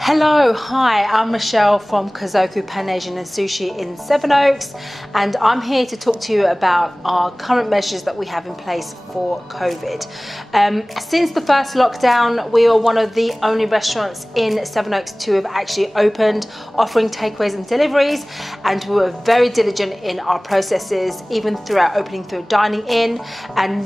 Hello, hi, I'm Michelle from Kazoku Pan Asian and Sushi in Sevenoaks, and I'm here to talk to you about our current measures that we have in place for COVID. Um, since the first lockdown, we are one of the only restaurants in Sevenoaks to have actually opened, offering takeaways and deliveries, and we were very diligent in our processes, even throughout opening through dining in, and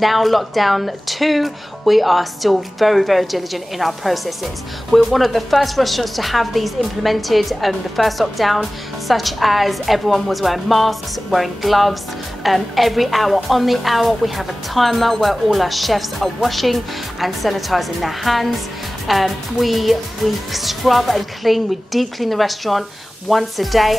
now lockdown two, we are still very, very diligent in our processes. We're one of the first restaurants to have these implemented um, the first lockdown, such as everyone was wearing masks, wearing gloves, um, every hour on the hour we have a timer where all our chefs are washing and sanitizing their hands. Um, we, we scrub and clean, we deep clean the restaurant once a day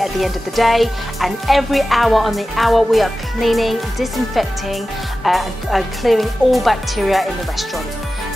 at the end of the day and every hour on the hour we are cleaning, disinfecting uh, and uh, clearing all bacteria in the restaurant.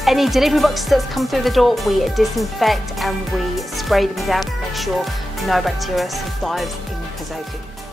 Any delivery boxes that come through the door, we disinfect and we spray them down to make sure no bacteria survives in Kazoku.